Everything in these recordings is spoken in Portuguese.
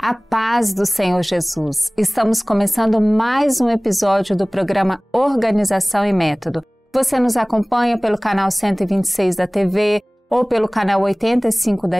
A paz do Senhor Jesus. Estamos começando mais um episódio do programa Organização e Método. Você nos acompanha pelo canal 126 da TV ou pelo canal 85 da,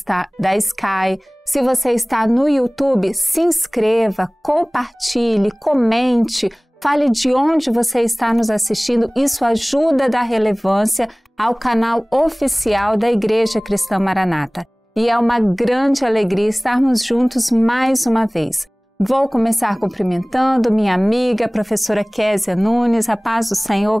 da Sky. Se você está no YouTube, se inscreva, compartilhe, comente, fale de onde você está nos assistindo. Isso ajuda a dar relevância ao canal oficial da Igreja Cristã Maranata e é uma grande alegria estarmos juntos mais uma vez. Vou começar cumprimentando minha amiga, professora Késia Nunes. A paz do Senhor,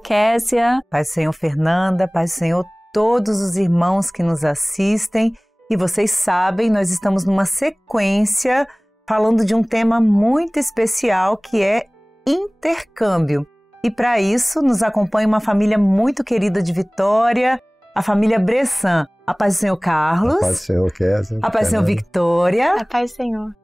Késia. Paz do Senhor, Fernanda. Paz do Senhor, todos os irmãos que nos assistem. E vocês sabem, nós estamos numa sequência falando de um tema muito especial que é intercâmbio. E para isso nos acompanha uma família muito querida de Vitória, a família Bressan. A paz do Senhor Carlos. A paz do Senhor Kézia. A paz do Senhor Victoria. A paz do Senhor.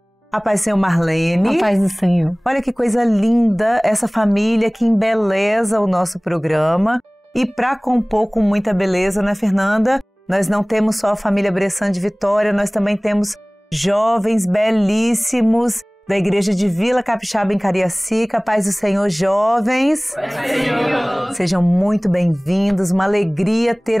A paz do Senhor Marlene. A paz do Senhor. Olha que coisa linda essa família que embeleza o nosso programa. E para compor com muita beleza, né, Fernanda? Nós não temos só a família Bressan de Vitória, nós também temos jovens belíssimos da Igreja de Vila Capixaba em Cariacica. Paz do Senhor, jovens. Paz do Senhor. Sejam muito bem-vindos. Uma alegria ter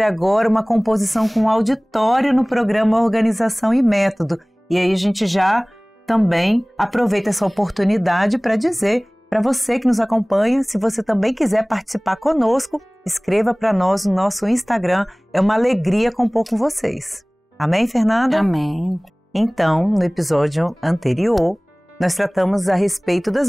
agora uma composição com auditório no programa Organização e Método. E aí a gente já também aproveita essa oportunidade para dizer para você que nos acompanha, se você também quiser participar conosco, escreva para nós no nosso Instagram. É uma alegria compor com vocês. Amém, Fernanda? Amém. Então, no episódio anterior, nós tratamos a respeito das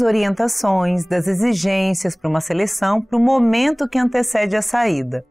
orientações, das exigências para uma seleção, para o momento que antecede a saída.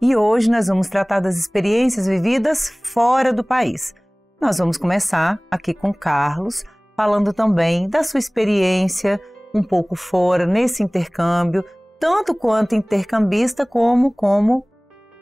E hoje nós vamos tratar das experiências vividas fora do país. Nós vamos começar aqui com Carlos, falando também da sua experiência um pouco fora nesse intercâmbio, tanto quanto intercambista como como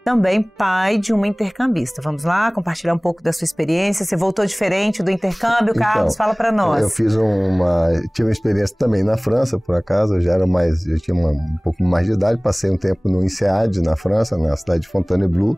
também pai de uma intercambista. Vamos lá compartilhar um pouco da sua experiência. Você voltou diferente do intercâmbio, então, Carlos? Fala para nós. Eu fiz uma, tive uma experiência também na França, por acaso. Eu já era mais, eu tinha uma, um pouco mais de idade. Passei um tempo no INSEAD na França, na cidade de Fontainebleau.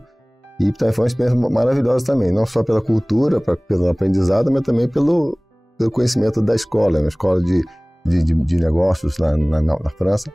E também foi uma experiência maravilhosa também, não só pela cultura, pra, pelo aprendizado, mas também pelo, pelo conhecimento da escola, uma escola de, de, de, de negócios na, na, na França.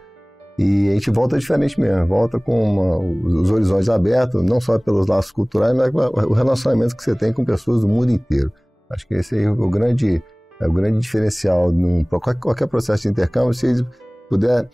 E a gente volta diferente mesmo, volta com uma, os horizontes abertos, não só pelos laços culturais, mas o relacionamento que você tem com pessoas do mundo inteiro. Acho que esse é o grande, é o grande diferencial qualquer, qualquer processo de intercâmbio, se puder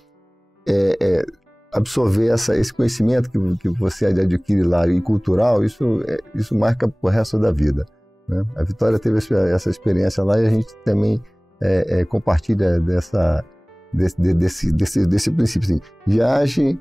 é, é, absorver essa, esse conhecimento que, que você adquire lá e cultural, isso, é, isso marca o resto da vida. Né? A Vitória teve essa experiência lá e a gente também é, é, compartilha dessa desse, desse, desse, desse princípio. Assim, viaje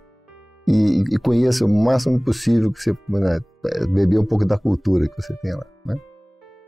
e, e, conheça o máximo possível que você né, beber um pouco da cultura que você tem lá. Né?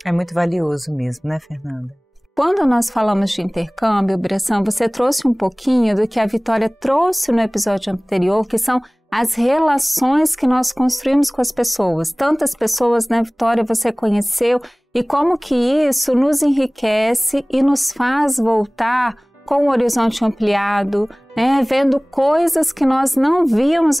É muito valioso mesmo, né, Fernanda? Quando nós falamos de intercâmbio, Bressan, você trouxe um pouquinho do que a Vitória trouxe no episódio anterior, que são as relações que nós construímos com as pessoas. Tantas pessoas, né, Vitória, você conheceu, e como que isso nos enriquece e nos faz voltar com o horizonte ampliado, né, vendo coisas que nós não víamos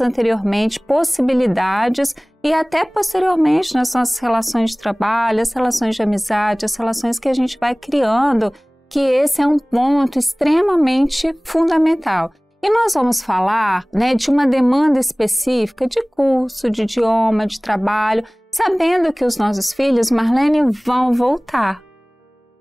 anteriormente, possibilidades e até posteriormente nas nossas relações de trabalho, as relações de amizade, as relações que a gente vai criando, que esse é um ponto extremamente fundamental. E nós vamos falar né, de uma demanda específica de curso, de idioma, de trabalho, sabendo que os nossos filhos, Marlene, vão voltar.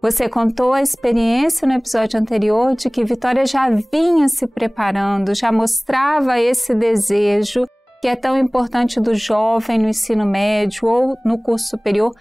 Você contou a experiência no episódio anterior de que Vitória já vinha se preparando, já mostrava esse desejo que é tão importante do jovem no ensino médio ou no curso superior,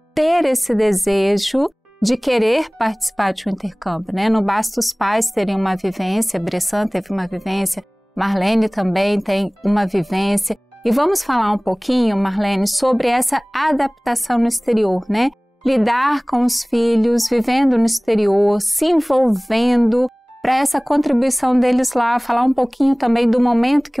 ter esse desejo de querer participar de um intercâmbio, né? Não basta os pais terem uma vivência, Bressan teve uma vivência, Marlene também tem uma vivência. E vamos falar um pouquinho, Marlene, sobre essa adaptação no exterior, né? Lidar com os filhos, vivendo no exterior, se envolvendo para essa contribuição deles lá, falar um pouquinho também do momento que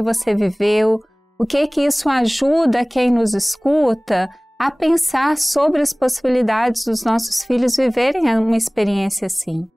você viveu, o que que isso ajuda quem nos escuta a pensar sobre as possibilidades dos nossos filhos viverem uma experiência assim.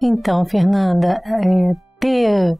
Então, Fernanda, é, ter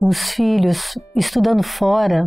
os filhos estudando fora,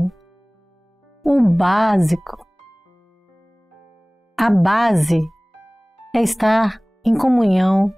o básico a base é estar em comunhão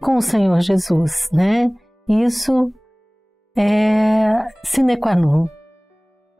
com o Senhor Jesus, né? Isso é sine qua non.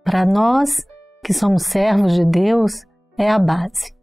Para nós que somos servos de Deus, é a base.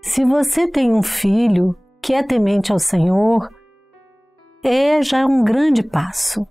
Se você tem um filho que é temente ao Senhor, é já um grande passo.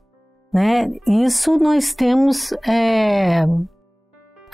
Né? Isso nós temos é,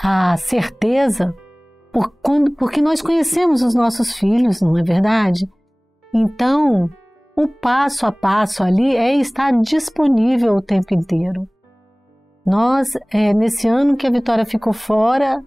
a certeza por quando, porque nós conhecemos os nossos filhos, não é verdade? Então, o passo a passo ali é estar disponível o tempo inteiro. Nós, é, nesse ano que a Vitória ficou fora,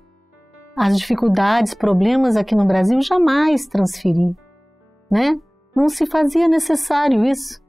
as dificuldades, problemas aqui no Brasil, jamais transferi, né? Não se fazia necessário isso.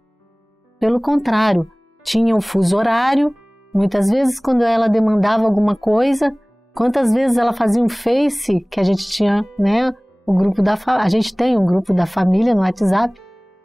Pelo contrário, tinha o fuso horário. Muitas vezes, quando ela demandava alguma coisa, quantas vezes ela fazia um Face, que a gente tinha, né? O grupo da a gente tem um grupo da família no WhatsApp.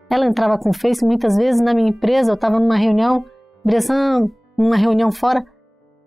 Ela entrava com o Face muitas vezes na minha empresa. Eu estava numa reunião, Bressan, numa reunião fora,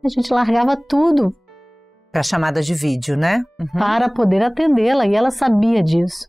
a gente largava tudo para chamada de vídeo, né? Uhum. Para poder atendê-la e ela sabia disso.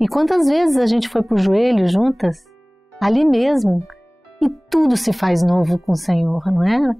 E quantas vezes a gente foi para o joelho juntas, ali mesmo, e tudo se faz novo com o Senhor, não é?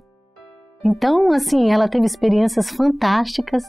Então, assim, ela teve experiências fantásticas,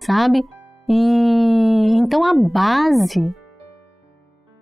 sabe? E então a base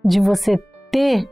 de você ter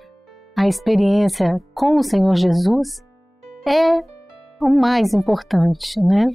a experiência com o Senhor Jesus é o mais importante, né?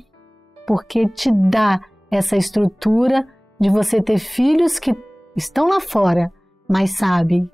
Porque te dá essa estrutura de você ter filhos que estão lá fora, mas sabe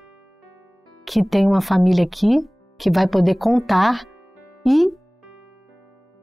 que tem uma família aqui que vai poder contar e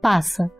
passa.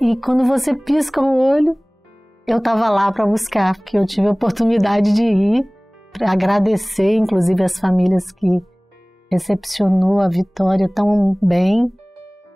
E quando você pisca o olho, eu estava lá para buscar, porque eu tive a oportunidade de ir para agradecer, inclusive as famílias que recepcionou a Vitória tão bem.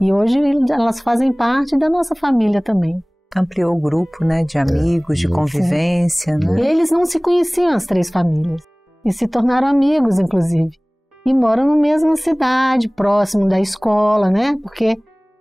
E hoje elas fazem parte da nossa família também. Ampliou o grupo, né, de amigos, é, de convivência, né? E eles não se conheciam as três famílias e se tornaram amigos, inclusive e moram na mesma cidade, próximo da escola, né? Porque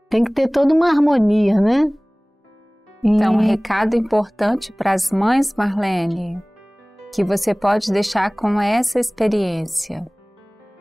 tem que ter toda uma harmonia, né? Então, um recado importante para as mães, Marlene, que você pode deixar com essa experiência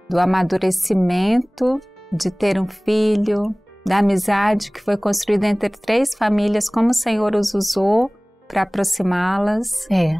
do amadurecimento de ter um filho, da amizade que foi construída entre três famílias, como o Senhor os usou para aproximá-las. É.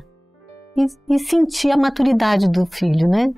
E, e sentir a maturidade do filho, né?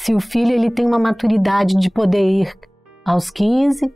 se o filho ele tem uma maturidade de poder ir aos 15,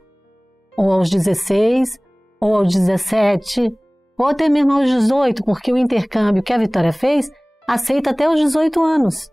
ou aos 16, ou aos 17, ou até mesmo aos 18, porque o intercâmbio que a Vitória fez aceita até os 18 anos.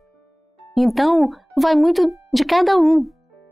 Então, vai muito de cada um.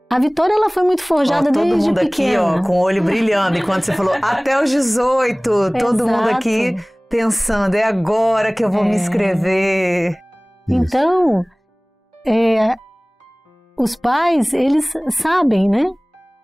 A Vitória ela foi muito forjada ó, todo desde mundo pequena. aqui, ó, com o olho brilhando. E quando você falou até os 18, todo mundo aqui pensando, é agora que eu vou é. me inscrever. Então, é, os pais, eles sabem, né?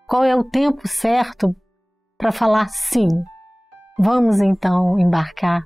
Qual é o tempo certo para falar sim. Vamos então embarcar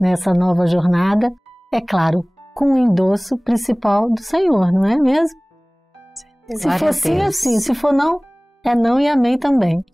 nessa nova jornada, é claro, com o endosso principal do Senhor, não é mesmo? Se for sim, é sim. Se for não, é não e amém também.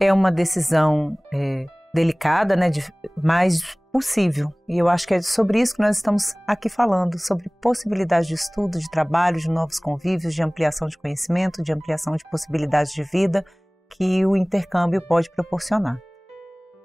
É uma decisão é, delicada, né? De, mais possível. E eu acho que é sobre isso que nós estamos aqui falando, sobre possibilidades de estudo, de trabalho, de novos convívios, de ampliação de conhecimento, de ampliação de possibilidades de vida que o intercâmbio pode proporcionar.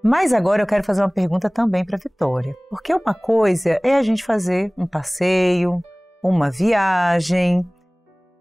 Mas agora eu quero fazer uma pergunta também para Vitória, porque uma coisa é a gente fazer um passeio, uma viagem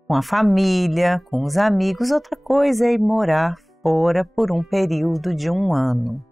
com a família, com os amigos, outra coisa é ir morar fora por um período de um ano.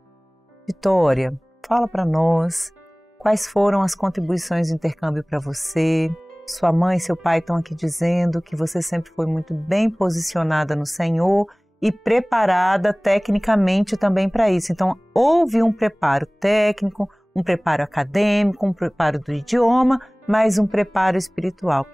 Vitória, Fala para nós quais foram as contribuições do intercâmbio para você. Sua mãe e seu pai estão aqui dizendo que você sempre foi muito bem posicionada no Senhor e preparada tecnicamente também para isso. Então, houve um preparo técnico, um preparo acadêmico, um preparo do idioma, mas um preparo espiritual.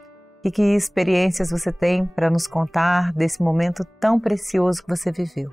E que experiências você tem para nos contar desse momento tão precioso que você viveu?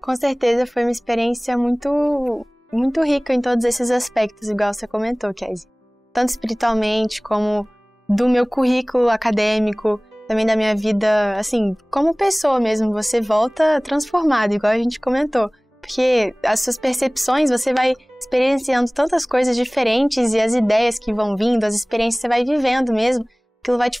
Com certeza foi uma experiência muito muito rica em todos esses aspectos, igual você comentou, Kézia. Tanto espiritualmente, como do meu currículo acadêmico, também da minha vida, assim, como pessoa mesmo. Você volta transformado, igual a gente comentou. Porque as suas percepções, você vai experienciando tantas coisas diferentes e as ideias que vão vindo, as experiências que você vai vivendo mesmo, aquilo vai te,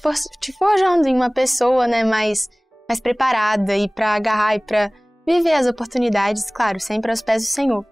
for te forjando em uma pessoa, né, mais, mais preparada e para agarrar e para viver as oportunidades, claro, sempre aos pés do Senhor.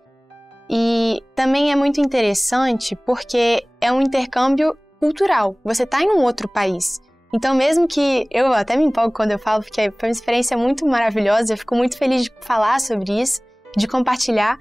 E também é muito interessante porque é um intercâmbio cultural. Você está em um outro país. Então, mesmo que eu até me empolgo quando eu falo, porque foi uma experiência muito maravilhosa, eu fico muito feliz de falar sobre isso, de compartilhar,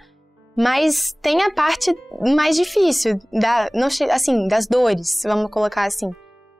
mas tem a parte mais difícil, da, não, assim, das dores, vamos colocar assim.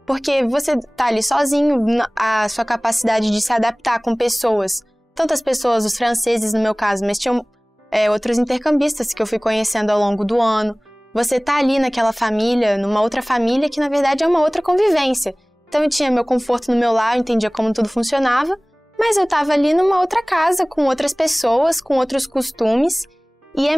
Porque você tá ali sozinho, a sua capacidade de se adaptar com pessoas, tantas pessoas, os franceses no meu caso, mas tinham é, outros intercambistas que eu fui conhecendo ao longo do ano. Você tá ali naquela família, numa outra família que na verdade é uma outra convivência. Então eu tinha meu conforto no meu lar, eu entendia como tudo funcionava, mas eu estava ali numa outra casa, com outras pessoas, com outros costumes. E é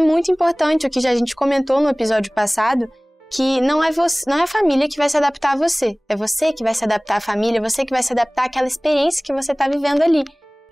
muito importante o que já a gente comentou no episódio passado, que não é você, não é a família que vai se adaptar a você, é você que vai se adaptar à família, você que vai se adaptar àquela experiência que você está vivendo ali.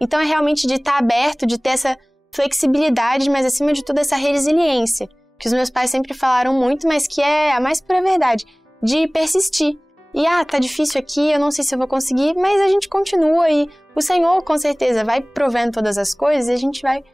Então é realmente de estar tá aberto, de ter essa flexibilidade, mas acima de tudo essa resiliência, que os meus pais sempre falaram muito, mas que é a mais pura verdade, de persistir, e ah, tá difícil aqui, eu não sei se eu vou conseguir, mas a gente continua e o Senhor com certeza vai provendo todas as coisas e a gente vai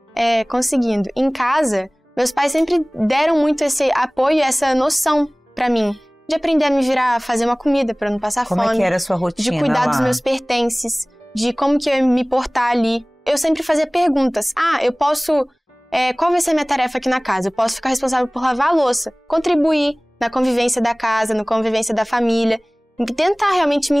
é, conseguindo. Em casa, meus pais sempre deram muito esse apoio, essa noção para mim de aprender a me virar, a fazer uma comida para não passar como fome. Como é que era a sua rotina? De cuidar lá? dos meus pertences, de como que eu ia me portar ali. Eu sempre fazia perguntas. Ah, eu posso. É, qual vai ser a minha tarefa aqui na casa? Eu posso ficar responsável por lavar a louça, contribuir na convivência da casa, na convivência da família, e tentar realmente me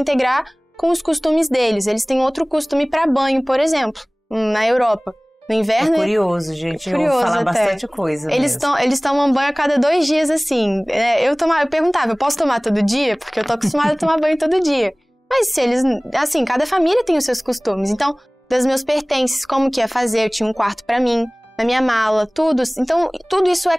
integrar com os costumes deles. Eles têm outro costume para banho, por exemplo, na Europa. No inverno. É curioso, gente. É curioso eu falar até. bastante coisa. Eles, tom, eles tomam banho a cada dois dias, assim. É, eu, tomava, eu perguntava, eu posso tomar todo dia? Porque eu tô acostumada a tomar banho todo dia. Mas se eles. Assim, cada família tem os seus costumes. Então, das meus pertences, como que ia fazer? Eu tinha um quarto para mim, na minha mala, tudo. Então, tudo isso é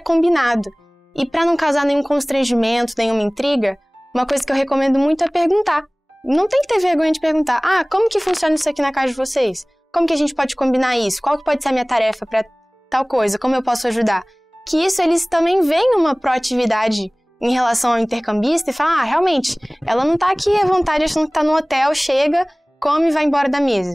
combinado. E para não causar nenhum constrangimento, nenhuma intriga, uma coisa que eu recomendo muito é perguntar. Não tem que ter vergonha de perguntar: "Ah, como que funciona isso aqui na casa de vocês? Como que a gente pode combinar isso? Qual que pode ser a minha tarefa para tal coisa? Como eu posso ajudar?" Que isso eles também veem uma proatividade em relação ao intercambista e falam: "Ah, realmente, ela não tá aqui à vontade, achando que tá no hotel, chega, come e vai embora da mesa."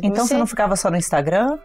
Então você, você não ficava só no Instagram?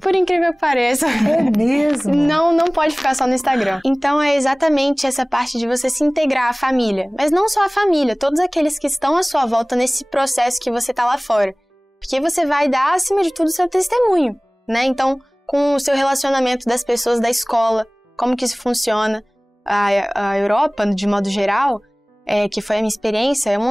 Por incrível que pareça. É mesmo? Não, não pode ficar só no Instagram. Então é exatamente essa parte de você se integrar à família. Mas não só a família, todos aqueles que estão à sua volta nesse processo que você tá lá fora. Porque você vai dar, acima de tudo, o seu testemunho, né? Então, com o seu relacionamento das pessoas da escola, como que isso funciona. A, a Europa, de modo geral, é, que foi a minha experiência, é um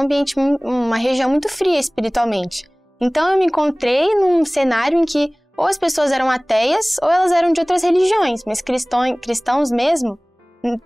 ambiente, uma região muito fria espiritualmente. Então eu me encontrei num cenário em que ou as pessoas eram ateias ou elas eram de outras religiões, mas cristão, cristãos mesmo,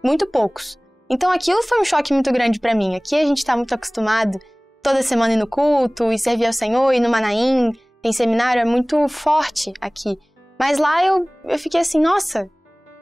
muito poucos. Então aquilo foi um choque muito grande para mim. Aqui a gente está muito acostumado toda semana ir no culto e servir ao Senhor e no Manaim, tem seminário, é muito forte aqui. Mas lá eu, eu fiquei assim, nossa,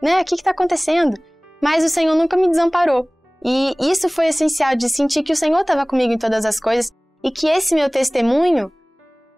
né, o que está acontecendo? Mas o Senhor nunca me desamparou. E isso foi essencial de sentir que o Senhor estava comigo em todas as coisas e que esse meu testemunho,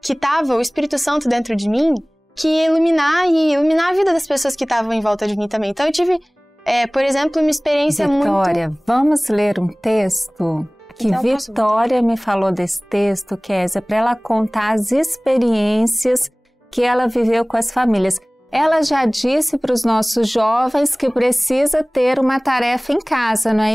que estava o Espírito Santo dentro de mim, que iluminar e iluminar a vida das pessoas que estavam em volta de mim também. Então eu tive, é, por exemplo, uma experiência Vitória, muito. Vitória, vamos ler um texto que então, Vitória me falou desse texto, Kézia, para ela contar as experiências que ela viveu com as famílias. Ela já disse para os nossos jovens que precisa ter uma tarefa em casa, não é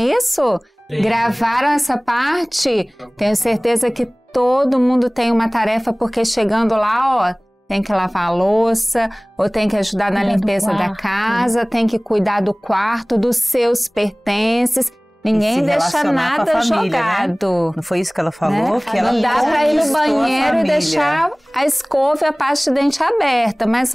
isso? Sim. Gravaram essa parte? Tenho certeza que todo mundo tem uma tarefa, porque chegando lá, ó, tem que lavar a louça, ou tem que ajudar na limpeza da casa, tem que cuidar do quarto, dos seus pertences. Ninguém deixa nada família, né? jogado. Né? Não foi isso que ela falou? Né? Que ela não dá para ir no banheiro e deixar a escova e a pasta de dente aberta. Mas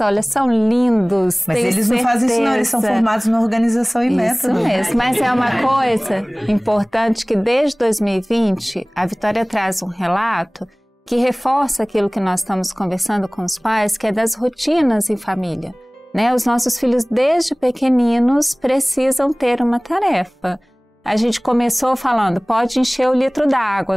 olha, são lindos. Mas eles não fazem isso, não. Eles são formados na organização e método. Isso mesmo. Mas é uma coisa importante que desde 2020 a Vitória traz um relato que reforça aquilo que nós estamos conversando com os pais, que é das rotinas em família. Né? Os nossos filhos, desde pequeninos, precisam ter uma tarefa. A gente começou falando, pode encher o litro d'água,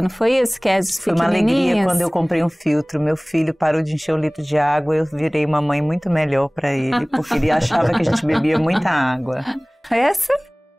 não foi isso, Kézia? Foi uma alegria quando eu comprei um filtro. Meu filho parou de encher o litro de água, eu virei uma mãe muito melhor para ele, porque ele achava que a gente bebia muita água. Essa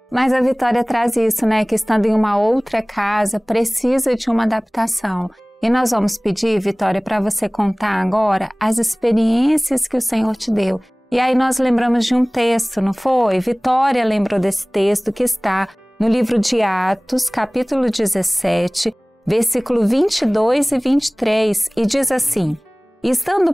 Mas a Vitória traz isso, né? Que estando em uma outra casa, precisa de uma adaptação. E nós vamos pedir, Vitória, para você contar agora as experiências que o Senhor te deu. E aí nós lembramos de um texto, não foi? Vitória lembrou desse texto que está no livro de Atos, capítulo 17, versículo 22 e 23, e diz assim: Estando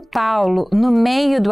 Paulo no meio do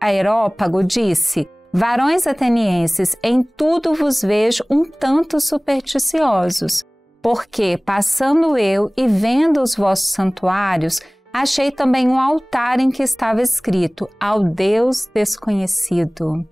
aerópago, disse: Varões atenienses, em tudo vos vejo um tanto supersticiosos, porque, passando eu e vendo os vossos santuários, achei também um altar em que estava escrito: Ao Deus desconhecido.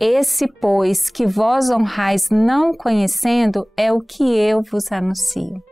Esse, pois, que vós honrais não conhecendo, é o que eu vos anuncio.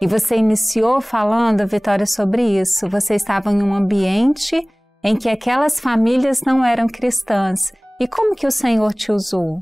E você iniciou falando, Vitória, sobre isso. Você estava em um ambiente em que aquelas famílias não eram cristãs e como que o Senhor te usou?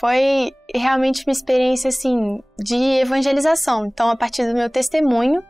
Foi realmente uma experiência assim de evangelização. Então, a partir do meu testemunho,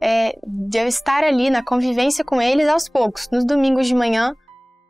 é, de eu estar ali na convivência com eles aos poucos, nos domingos de manhã,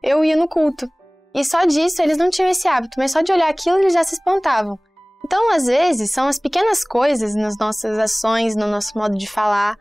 eu ia no culto. E só disso eles não tinham esse hábito, mas só de olhar aquilo eles já se espantavam. Então, às vezes, são as pequenas coisas nas nossas ações, no nosso modo de falar,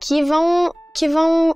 que vão que vão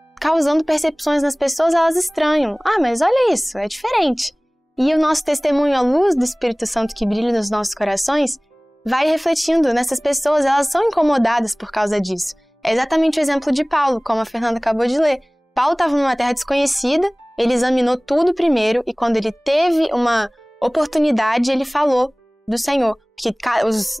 causando percepções nas pessoas, elas estranham. Ah, mas olha isso, é diferente. E o nosso testemunho, a luz do Espírito Santo que brilha nos nossos corações, vai refletindo nessas pessoas, elas são incomodadas por causa disso. É exatamente o exemplo de Paulo, como a Fernanda acabou de ler. Paulo estava numa terra desconhecida, ele examinou tudo primeiro e quando ele teve uma oportunidade, ele falou do Senhor. Porque os,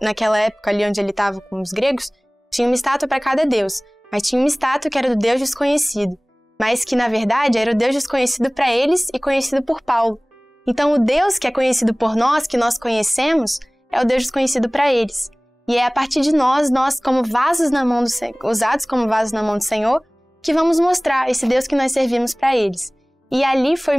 naquela época ali onde ele estava com os gregos, tinha uma estátua para cada deus mas tinha uma estátua que era do Deus desconhecido, mas que na verdade era o Deus desconhecido para eles e conhecido por Paulo. Então o Deus que é conhecido por nós, que nós conhecemos, é o Deus desconhecido para eles. E é a partir de nós, nós como vasos na mão do usados como vasos na mão do Senhor, que vamos mostrar esse Deus que nós servimos para eles. E ali foi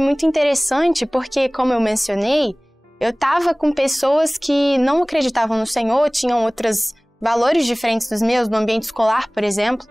muito interessante porque, como eu mencionei, eu estava com pessoas que não acreditavam no Senhor, tinham outros valores diferentes dos meus, no ambiente escolar, por exemplo,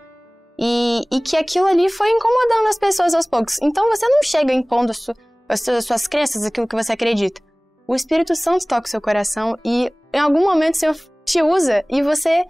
e, e que aquilo ali foi incomodando as pessoas aos poucos. Então você não chega impondo su, as, suas, as suas crenças, aquilo que você acredita. O Espírito Santo toca o seu coração e em algum momento o Senhor te usa e você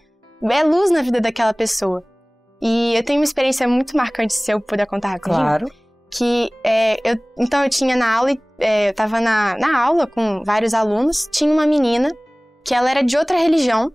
é luz na vida daquela pessoa. E eu tenho uma experiência muito marcante, se eu puder contar rapidinho. Claro. Que é, eu, então eu tinha na aula, é, eu tava na, na aula com vários alunos, tinha uma menina que ela era de outra religião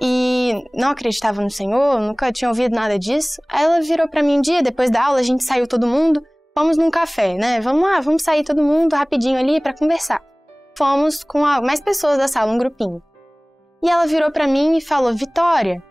e não acreditava no Senhor, nunca tinha ouvido nada disso. Aí ela virou para mim um dia, depois da aula, a gente saiu todo mundo, fomos num café, né? Vamos lá, vamos sair todo mundo rapidinho ali para conversar. Fomos com mais pessoas da sala, um grupinho. E ela virou para mim e falou: "Vitória,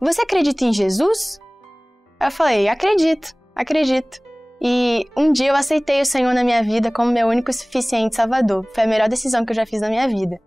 você acredita em Jesus?" Eu falei: "Acredito, acredito." E um dia eu aceitei o Senhor na minha vida como meu único e suficiente Salvador. Foi a melhor decisão que eu já fiz na minha vida.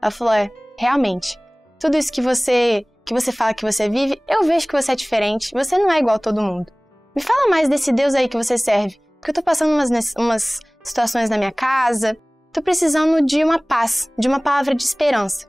Ela falou: "É, realmente, tudo isso que você que você fala que você vive, eu vejo que você é diferente, você não é igual a todo mundo. Me fala mais desse Deus aí que você serve, porque eu tô passando umas, umas situações na minha casa, tô precisando de uma paz, de uma palavra de esperança.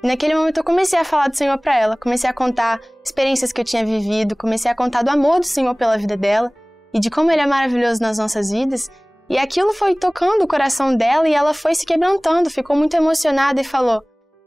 E naquele momento eu comecei a falar do Senhor para ela, comecei a contar experiências que eu tinha vivido, comecei a contar do amor do Senhor pela vida dela e de como ele é maravilhoso nas nossas vidas. E aquilo foi tocando o coração dela e ela foi se quebrantando, ficou muito emocionada e falou: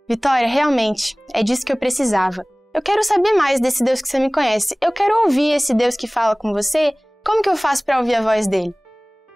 Vitória, realmente, é disso que eu precisava. Eu quero saber mais desse Deus que você me conhece. Eu quero ouvir esse Deus que fala com você. Como que eu faço para ouvir a voz dele?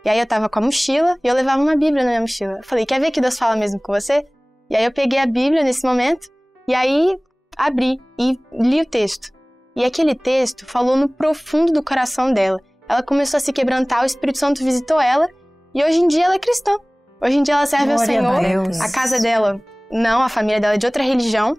E aí eu tava com a mochila e eu levava uma Bíblia na minha mochila. Eu falei, quer ver que Deus fala mesmo com você? E aí eu peguei a Bíblia nesse momento e aí abri e li o texto. E aquele texto falou no profundo do coração dela. Ela começou a se quebrantar, o Espírito Santo visitou ela e hoje em dia ela é cristã. Hoje em dia ela serve Glória ao Senhor. A, a casa dela não, a família dela é de outra religião,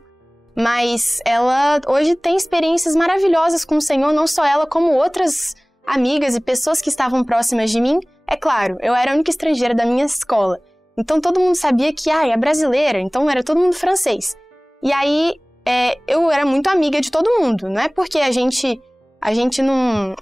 mas ela hoje tem experiências maravilhosas com o Senhor, não só ela, como outras amigas e pessoas que estavam próximas de mim. É claro, eu era a única estrangeira da minha escola, então todo mundo sabia que, ah, é brasileira, então era todo mundo francês. E aí é, eu era muito amiga de todo mundo, não é porque a gente, a gente não,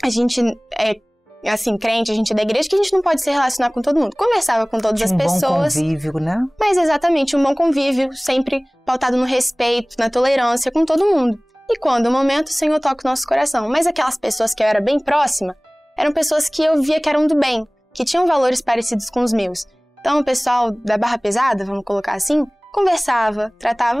a gente é, assim, crente, a gente é da igreja, que a gente não pode se relacionar com todo mundo. Conversava com todas Tinha as um pessoas. Bom convívio, né? Mas exatamente, um bom convívio, sempre pautado no respeito, na tolerância com todo mundo. E quando o momento, o Senhor toca o nosso coração. Mas aquelas pessoas que eu era bem próxima, eram pessoas que eu via que eram do bem, que tinham valores parecidos com os meus. Então, o pessoal da barra pesada, vamos colocar assim, conversava, tratava,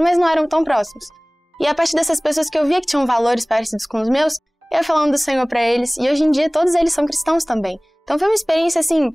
mas não eram tão próximos. E a partir dessas pessoas que eu via que tinham valores parecidos com os meus, eu falando do Senhor para eles, e hoje em dia todos eles são cristãos também. Então foi uma experiência assim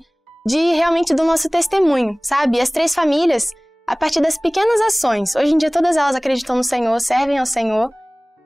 de realmente do nosso testemunho, sabe? As três famílias, a partir das pequenas ações. Hoje em dia todas elas acreditam no Senhor, servem ao Senhor.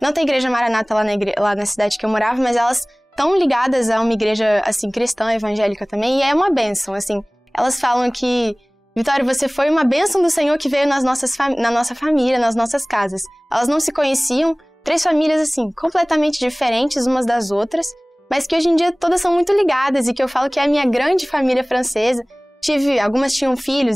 Não tem igreja maranata lá na, igre... lá na cidade que eu morava, mas elas estão ligadas a uma igreja assim cristã, evangélica também, e é uma bênção, assim. Elas falam que Vitória, você foi uma bênção do Senhor que veio nas nossas na nossa família, nas nossas casas. Elas não se conheciam, três famílias assim, completamente diferentes umas das outras, mas que hoje em dia todas são muito ligadas e que eu falo que é a minha grande família francesa. Tive, algumas tinham filhos,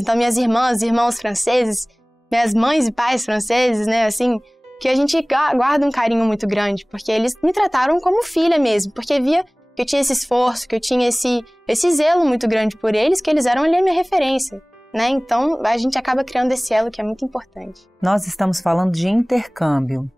então minhas irmãs, irmãos franceses, minhas mães e pais franceses, né, assim, que a gente guarda um carinho muito grande, porque eles me trataram como filha mesmo, porque via que eu tinha esse esforço, que eu tinha esse, esse zelo muito grande por eles, que eles eram ali a minha referência. Né? Então, a gente acaba criando esse elo que é muito importante. Nós estamos falando de intercâmbio.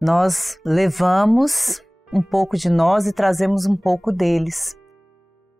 Nós levamos um pouco de nós e trazemos um pouco deles.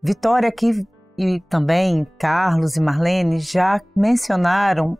Vitória aqui e também Carlos e Marlene já mencionaram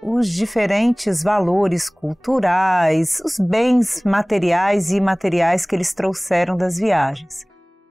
os diferentes valores culturais, os bens materiais e imateriais que eles trouxeram das viagens.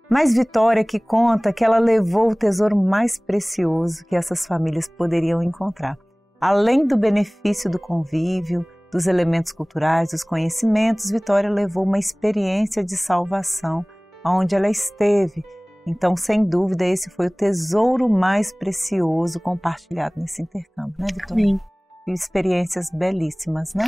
Mas Vitória que conta que ela levou o tesouro mais precioso que essas famílias poderiam encontrar. Além do benefício do convívio, dos elementos culturais, dos conhecimentos, Vitória levou uma experiência de salvação aonde ela esteve. Então, sem dúvida, esse foi o tesouro mais precioso compartilhado nesse intercâmbio, né, Vitória? Sim. E experiências belíssimas, né?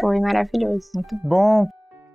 Foi maravilhoso. Muito bom.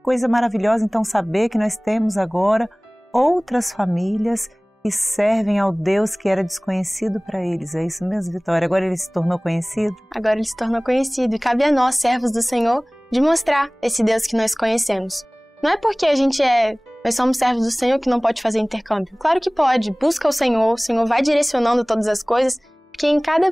Coisa maravilhosa, então, saber que nós temos agora outras famílias que servem ao Deus que era desconhecido para eles. É isso mesmo, Vitória? Agora ele se tornou conhecido? Agora ele se tornou conhecido e cabe a nós, servos do Senhor, de mostrar esse Deus que nós conhecemos. Não é porque a gente é, nós somos servos do Senhor que não pode fazer intercâmbio. Claro que pode. Busca o Senhor, o Senhor vai direcionando todas as coisas, porque em cada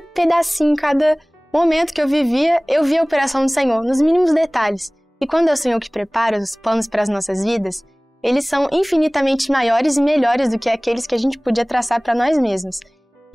pedacinho, cada momento que eu vivia, eu via a operação do Senhor, nos mínimos detalhes. E quando é o Senhor que prepara os planos para as nossas vidas, eles são infinitamente maiores e melhores do que aqueles que a gente podia traçar para nós mesmos.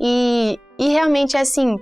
E, e realmente é assim,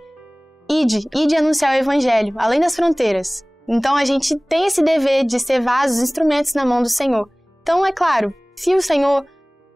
ide, ide anunciar o evangelho, além das fronteiras. Então a gente tem esse dever de ser vasos, instrumentos na mão do Senhor. Então é claro, se o Senhor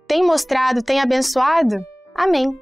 tem mostrado, tem abençoado, amém.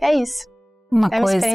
É isso. Uma é uma coisa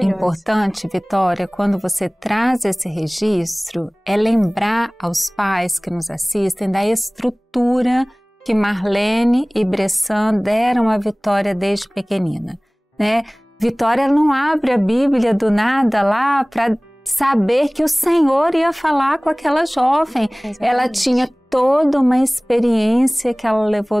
importante, Vitória, quando você traz esse registro, é lembrar aos pais que nos assistem da estrutura que Marlene e Bressan deram à Vitória desde pequenina. Né? Vitória não abre a Bíblia do nada lá para saber que o Senhor ia falar com aquela jovem. Exatamente. Ela tinha toda uma experiência que ela levou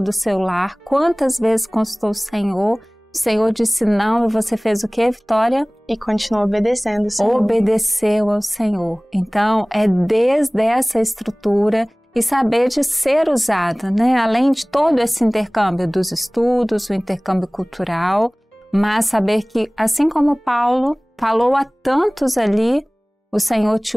do seu lar. Quantas vezes consultou o Senhor? O Senhor disse não e você fez o que, Vitória? E continuou obedecendo o Senhor. Obedeceu ao Senhor. Então, é desde essa estrutura e saber de ser usada, né? Além de todo esse intercâmbio dos estudos, o intercâmbio cultural, mas saber que, assim como Paulo falou a tantos ali, o Senhor te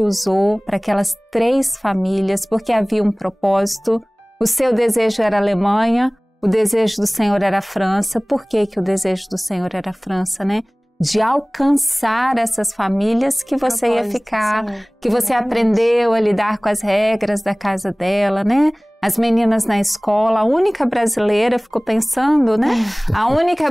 usou para aquelas três famílias, porque havia um propósito. O seu desejo era a Alemanha, o desejo do Senhor era a França. Por que, que o desejo do Senhor era a França, né? De alcançar essas famílias que você ia ficar, sim, que você aprendeu a lidar com as regras da casa dela, né? As meninas na escola, a única brasileira, ficou pensando, né? A única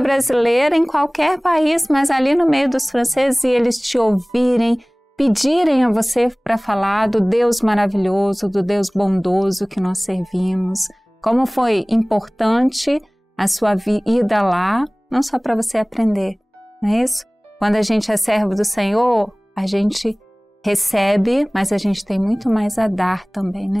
brasileira em qualquer país, mas ali no meio dos franceses, e eles te ouvirem, pedirem a você para falar do Deus maravilhoso, do Deus bondoso que nós servimos, como foi importante a sua ida lá, não só para você aprender, não é isso? Quando a gente é servo do Senhor, a gente recebe, mas a gente tem muito mais a dar também, né,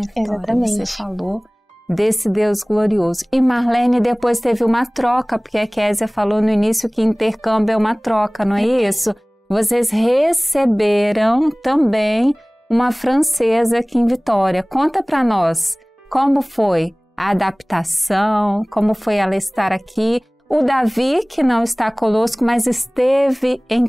Vitória? Exatamente. Você falou desse Deus glorioso. E Marlene depois teve uma troca, porque a Késia falou no início que intercâmbio é uma troca, não é isso? Vocês receberam também uma francesa aqui em Vitória. Conta para nós como foi a adaptação, como foi ela estar aqui. O Davi, que não está conosco, mas esteve em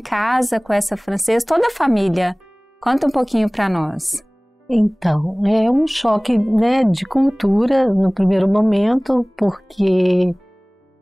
casa com essa francesa, toda a família. Conta um pouquinho para nós. Então, é um choque né, de cultura no primeiro momento, porque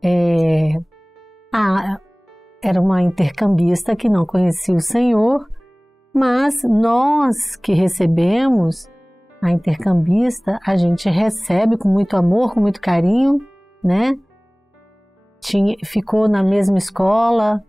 é, a, era uma intercambista que não conhecia o Senhor, mas nós que recebemos a intercambista, a gente recebe com muito amor, com muito carinho, né? Tinha, ficou na mesma escola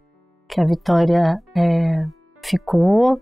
que a Vitória é, ficou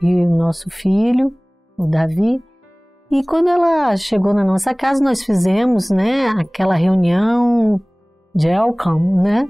e o nosso filho, o Davi. E quando ela chegou na nossa casa, nós fizemos, né, aquela reunião de welcome, né?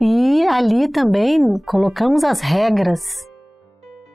E ali também colocamos as regras,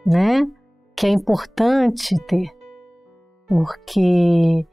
né, que é importante ter, porque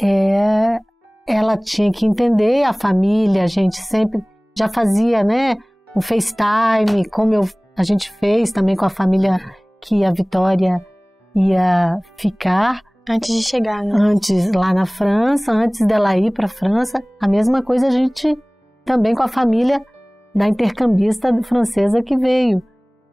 é, ela tinha que entender a família, a gente sempre já fazia, né, o FaceTime, como eu, a gente fez também com a família que a Vitória ia ficar. Antes de chegar, né? Antes, lá na França, antes dela ir para a França. A mesma coisa a gente também com a família da intercambista francesa que veio.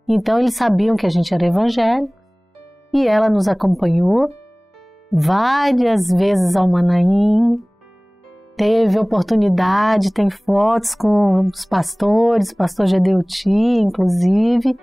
Então eles sabiam que a gente era evangélico e ela nos acompanhou várias vezes ao Manaim, teve oportunidade, tem fotos com os pastores, o pastor Gedeuti, inclusive,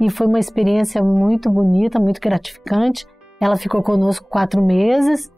e foi uma experiência muito bonita, muito gratificante. Ela ficou conosco quatro meses,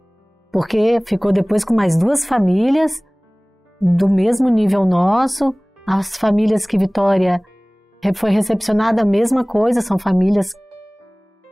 porque ficou depois com mais duas famílias do mesmo nível nosso. As famílias que Vitória foi recepcionada, a mesma coisa, são famílias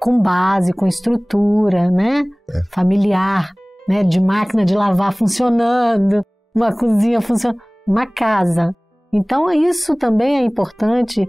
com base, com estrutura, né? É. Familiar, né? De máquina de lavar funcionando, uma cozinha funcionando, uma casa. Então, isso também é importante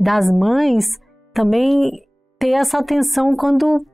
das mães também ter essa atenção quando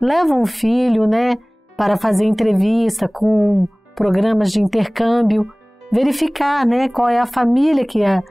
levam o filho, né, para fazer entrevista com programas de intercâmbio, verificar, né, qual é a família que a,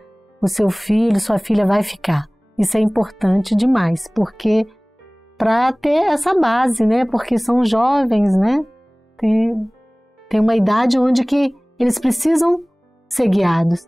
o seu filho, sua filha vai ficar. Isso é importante demais, porque para ter essa base, né, porque são jovens, né, tem, tem uma idade onde que eles precisam ser guiados.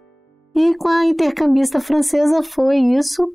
E com a intercambista francesa foi isso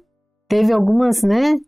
Teve algumas, né?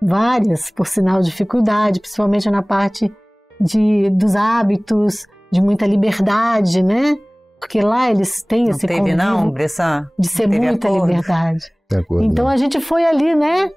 Várias, por sinal, dificuldade, principalmente na parte de, dos hábitos, de muita liberdade, né? Porque lá eles têm não esse teve não, Bressan? de ser muita acordo. liberdade. Acordo, então né? a gente foi ali, né?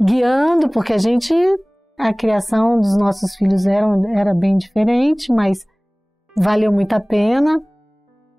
Guiando, porque a gente a criação dos nossos filhos era, era bem diferente, mas valeu muito a pena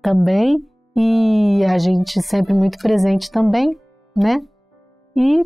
também. E a gente sempre muito presente também, né? E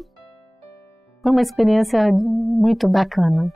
foi uma experiência muito bacana.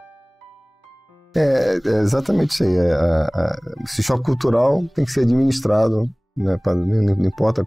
É, é exatamente isso aí. É, esse choque cultural tem que ser administrado, né, pra, não, não, importa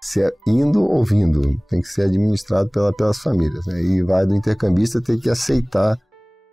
se é indo ou vindo, tem que ser administrado pela, pelas famílias. Né, e vai do intercambista ter que aceitar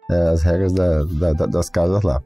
é, as regras da, da, das casas lá.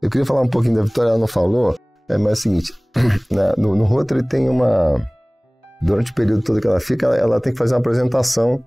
Eu queria falar um pouquinho da Vitória, ela não falou, é, mas é o seguinte, né, no, no Rotary tem uma durante o período todo que ela fica, ela, ela tem que fazer uma apresentação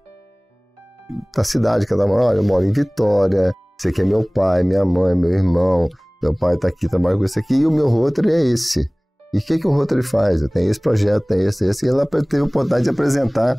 da cidade que ela mora. Olha, eu moro em Vitória, esse aqui é meu pai, minha mãe, meu irmão, meu pai está aqui, trabalha com isso aqui, e o meu Rotary é esse. E o que, que o Rotary faz? Eu tenho esse projeto, tem esse, esse. E ela teve a oportunidade de apresentar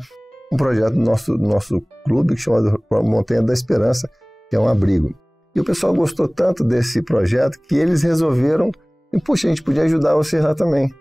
um projeto do nosso, do nosso clube, que chama Montanha da Esperança, que é um abrigo. E o pessoal gostou tanto desse projeto que eles resolveram, e, puxa, a gente podia ajudar vocês lá também.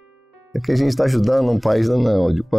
É que a gente está ajudando um país, não, tipo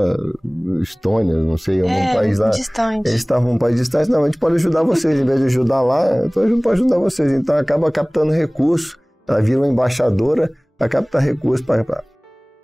Estônia, não sei, um é, país lá. Distante. Eles estavam um país distante, não, a gente pode ajudar vocês, em vez de ajudar lá, então a gente pode ajudar vocês. Então acaba captando recursos, ela vira uma embaixadora para captar recursos para.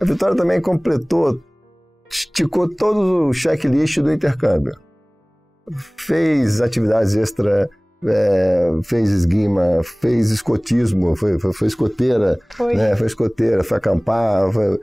A Vitória também completou, esticou todo o checklist do intercâmbio. Fez atividades extra é, fez esguima, fez escotismo, foi, foi, foi escoteira, foi. Né, foi escoteira, foi acampar, foi,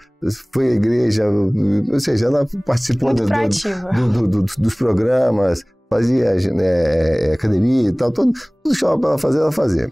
foi à igreja, ou seja, ela participou do, do, do, dos programas, fazia né, academia e tal, tudo, tudo que para ela fazer, ela fazia.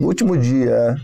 No último dia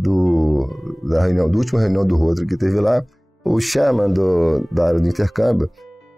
do, da reunião, do último reunião do Rotary que teve lá, o chairman do, da área do intercâmbio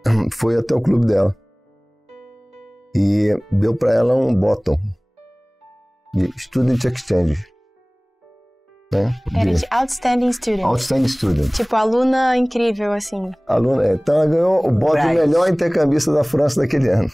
foi até o clube dela e deu para ela um bottom de Student Exchange. Né? Era de Outstanding Student. Outstanding Student. Tipo, aluna incrível, assim. Aluna, é, então ela ganhou o bottom melhor intercambista da França daquele ano.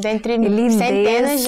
Dentre lindeza. centenas de,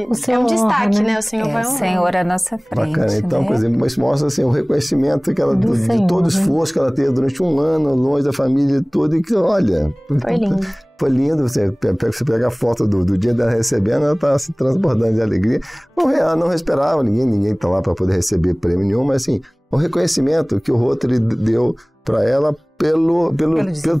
de O Senhor é um destaque, né? né? O Senhor É, vai o honrar. Senhor à nossa frente. Bacana. Então, né? por exemplo, isso mostra assim, o reconhecimento que ela, Do do, de todo o né? esforço que ela teve durante um ano, longe da família toda, e que, olha, Foi lindo. foi lindo. Você pega, você pega a foto do, do dia dela recebendo, ela está se transbordando de alegria. Bom, ela não esperava, ninguém ninguém está lá para poder receber prêmio nenhum, mas assim, o reconhecimento que o Rotary deu para ela pelo, pelo, Pelo pelo, desempenho,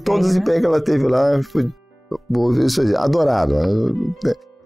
todo o né? desempenho que ela teve lá, foi, isso, aí, adoraram.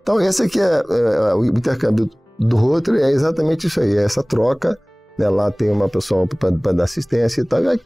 Então, esse aqui é, é, o intercâmbio do Rotary, é exatamente isso aí, é essa troca. Né? Lá tem uma pessoa para dar assistência e tal. E aí,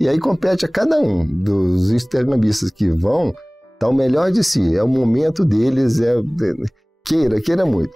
e aí compete a cada um dos intercambistas que vão dar o melhor de si. É o momento deles, é, é- queira, queira muito.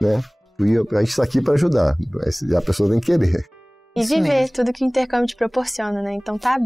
Né? E a gente está aqui para ajudar, a pessoa tem que querer. E viver tudo que o intercâmbio te proporciona, né? Então tá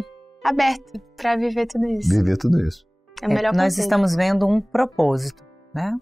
aberto pra viver tudo isso. Viver tudo isso. É melhor nós conselho. estamos vendo um propósito, né?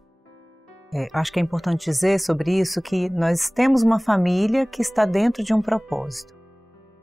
É, acho que é importante dizer sobre isso que nós temos uma família que está dentro de um propósito.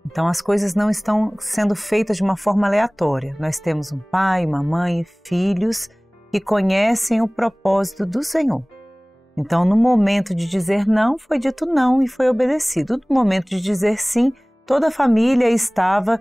Então as coisas não estão sendo feitas de uma forma aleatória. Nós temos um pai, uma mãe, filhos que conhecem o propósito do Senhor. Então, no momento de dizer não, foi dito não e foi obedecido. No momento de dizer sim, toda a família estava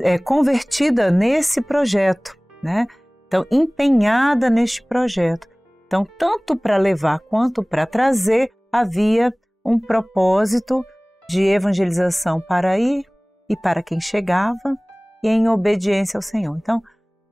é, convertida nesse projeto, né? Então, empenhada neste projeto. Então, tanto para levar quanto para trazer, havia um propósito de evangelização para ir e para quem chegava e em obediência ao Senhor. Então,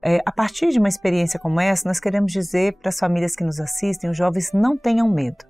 é, a partir de uma experiência como essa, nós queremos dizer para as famílias que nos assistem, os jovens, não tenham medo.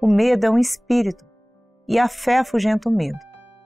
O medo é um espírito e a fé afugenta o medo.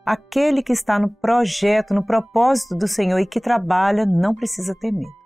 Aquele que está no projeto, no propósito do Senhor e que trabalha, não precisa ter medo.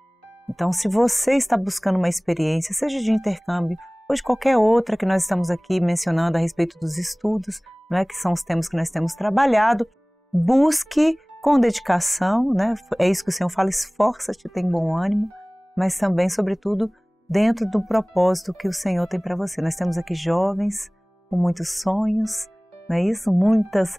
Então, se você está buscando uma experiência, seja de intercâmbio ou de qualquer outra que nós estamos aqui mencionando a respeito dos estudos, não é que são os temas que nós temos trabalhado, busque com dedicação, né? É isso que o Senhor fala, esforça-te, tem bom ânimo, mas também, sobretudo, dentro do propósito que o Senhor tem para você. Nós temos aqui jovens com muitos sonhos, não é isso? Muitas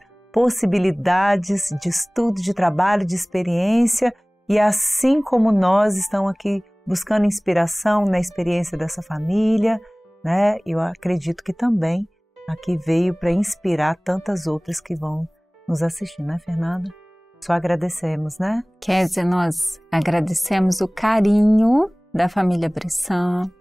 possibilidades de estudo, de trabalho, de experiência, e assim como nós estão aqui buscando inspiração na experiência dessa família, né? Eu acredito que também aqui veio para inspirar tantas outras que vão nos assistir, né, Fernanda? Só agradecemos, né? Kézia, nós agradecemos o carinho da família Bressan,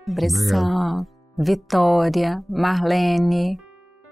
Bressan, Vitória, Marlene.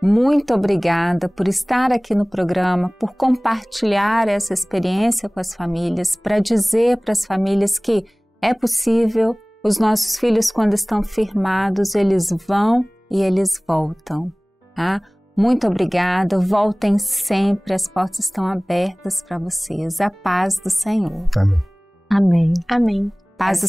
Muito obrigada por estar aqui no programa, por compartilhar essa experiência com as famílias, para dizer para as famílias que é possível, os nossos filhos, quando estão firmados, eles vão e eles voltam. Tá? Muito obrigada, voltem sempre, as portas estão abertas para vocês. A paz do Senhor. Amém. Amém. Amém. Paz do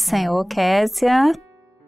Senhor, Késia.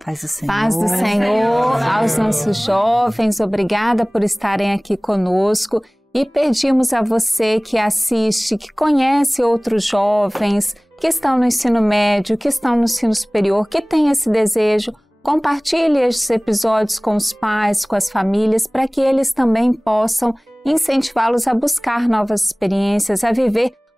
Paz do Senhor. Paz do Senhor aos nossos jovens. Obrigada por estarem aqui conosco. E pedimos a você que assiste, que conhece outros jovens que estão no ensino médio, que estão no ensino superior, que tem esse desejo, compartilhe esses episódios com os pais, com as famílias, para que eles também possam incentivá-los a buscar novas experiências, a viver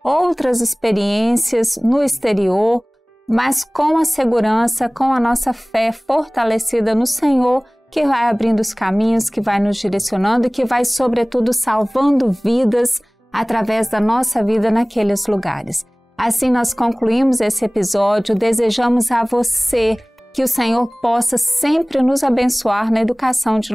outras experiências no exterior, mas com a segurança, com a nossa fé fortalecida no Senhor, que vai abrindo os caminhos, que vai nos direcionando e que vai, sobretudo, salvando vidas através da nossa vida naqueles lugares. Assim, nós concluímos esse episódio. Desejamos a você que o Senhor possa sempre nos abençoar na educação de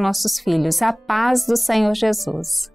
nossos filhos. A paz do Senhor Jesus.